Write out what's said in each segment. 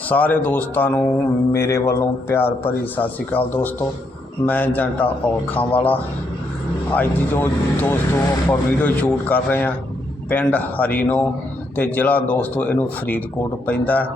ਸਾਰੇ ਦੋਸਤਾਂ ਨੂੰ ਮੇਰੇ ਵੱਲੋਂ ਪਿਆਰ ਭਰੀ ਸਤਿ ਸ਼੍ਰੀ ਅਕਾਲ ਦੋਸਤੋ। ਮੈਂ ਜੰਟਾ ਔਲਖਾਂ ਵਾਲਾ। ਅੱਜ ਦੀ ਜੋ ਦੋਸਤੋ ਆਪਾਂ ਵੀਡੀਓ ਸ਼ੂਟ ਕਰ ਰਹੇ ਹਾਂ, ਪਿੰਡ ਹਰੀਨੋ ਤੇ ਜ਼ਿਲ੍ਹਾ ਦੋਸਤੋ ਇਹਨੂੰ ਫਰੀਦਕੋਟ ਪੈਂਦਾ ਹੈ।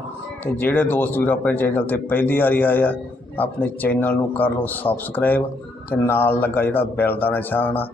ਤੇ ਜਿਹੜੇ ਦੋਸਤ ਵੀਰ ਆਪਣੇ ਚੈਨਲ ਤੇ ਪਹਿਲੀ ਵਾਰੀ ਆਏ ਆ, ਆਪਣੇ ਚੈਨਲ ਨੂੰ ਕਰ ਲਓ ਸਬਸਕ੍ਰਾਈਬ ਤੇ ਨਾਲ ਲੱਗਾ ਜਿਹੜਾ ਬੈਲ ਦਾ ਨਿਸ਼ਾਨ ਆ,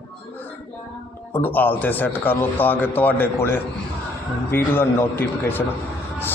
ਉਹਨੂੰ ਆਲ ਤੇ ਸੈੱਟ ਕਰ ਲਓ ਤਾਂ ਕਿ ਤੁਹਾਡੇ ਕੋਲੇ ਵੀਡੀਓ ਦਾ ਨੋਟੀਫਿਕੇਸ਼ਨ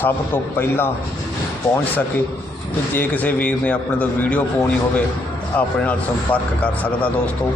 ਸਭ ਤੋਂ ਪਹਿਲਾਂ ਪਹੁੰਚ ਸਕੇ ਤੇ ਜੇ ਕਿਸੇ ਵੀਰ ਨੇ ਆਪਣੇ ਤੋਂ ਵੀਡੀਓ ਪਾਉਣੀ ਹੋਵੇ, ਆਪਣੇ ਨਾਲ ਸੰਪਰਕ ਕਰ ਸਕਦਾ ਦੋਸਤੋ।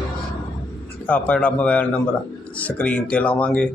ਆਪਾਂ ਜਿਹੜਾ ਮੋਬਾਈਲ ਨੰਬਰ ਸਕਰੀਨ ਤੇ ਲਾਵਾਂਗੇ।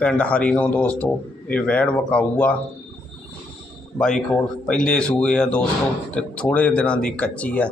ਪਿੰਡ ਹਰੀਨੋ ਦੋਸਤੋ, ਇਹ ਵੈੜ ਵਕਾਊ ਆ ਬਾਈ ਕੋਲ ਪਹਿਲੇ ਸੂਏ ਆ ਦੋਸਤੋ ਤੇ ਥੋੜੇ ਦਿਨਾਂ ਦੀ ਕੱਚੀ ਆ।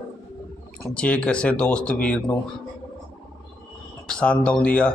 ਜੇ ਕਿਸੇ ਦੋਸਤ ਵੀਰ ਨੂੰ ਪਸੰਦ ਆਉਂਦੀ ਆ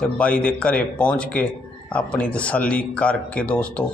ਤੇ ਬਾਈ ਦੇ ਘਰੇ ਪਹੁੰਚ ਕੇ ਆਪਣੀ ਤਸੱਲੀ ਕਰਕੇ ਦੋਸਤੋ,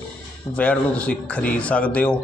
ਵੈੜ ਨੂੰ ਤੁਸੀਂ ਖਰੀਦ ਸਕਦੇ ਹੋ।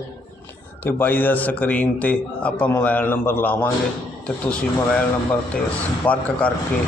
ਤੇ ਬਾਈ ਦਾ ਸਕਰੀਨ ਤੇ ਆਪਾਂ ਮੋਬਾਈਲ ਨੰਬਰ ਲਾਵਾਂਗੇ ਤੇ ਤੁਸੀਂ ਮੋਬਾਈਲ ਨੰਬਰ ਤੇ ਸੰਪਰਕ ਕਰਕੇ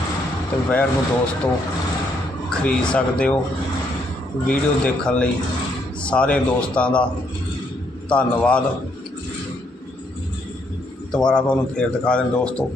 ਤੇ ਵੈੜ ਨੂੰ ਦੋਸਤੋ ਖਰੀਦ ਸਕਦੇ ਹੋ। ਵੀਡੀਓ ਦੇਖਣ ਲਈ ਸਾਰੇ ਦੋਸਤਾਂ ਦਾ ਧੰਨਵਾਦ। ਦੁਬਾਰਾ ਤੁਹਾਨੂੰ ਫੇਰ ਦਿਖਾ ਦਿੰਦੇ ਦੋਸਤੋ,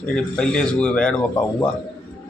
ਜਿਹੜੇ ਪਹਿਲੇ ਸੂਏ ਵੈੜ ਵਕਾਊਗਾ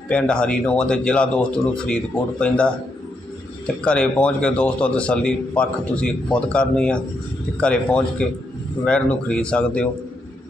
ਪਿੰਡ ਹਰੀਨੋਆ ਤੇ ਜ਼ਿਲ੍ਹਾ ਦੋਸਤੋ ਨੂੰ ਫਰੀਦਕੋਟ ਪੈਂਦਾ। ਤੇ ਘਰੇ ਪਹੁੰਚ ਕੇ ਦੋਸਤੋ ਤਸੱਲੀ ਪੱਖ ਤੁਸੀਂ ਖੁਦ ਕਰਨੀ ਆ ਤੇ ਘਰੇ ਪਹੁੰਚ ਕੇ ਵੈੜ ਨੂੰ ਖਰੀਦ ਸਕਦੇ ਹੋ।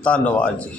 ਧੰਨਵਾਦ ਜੀ।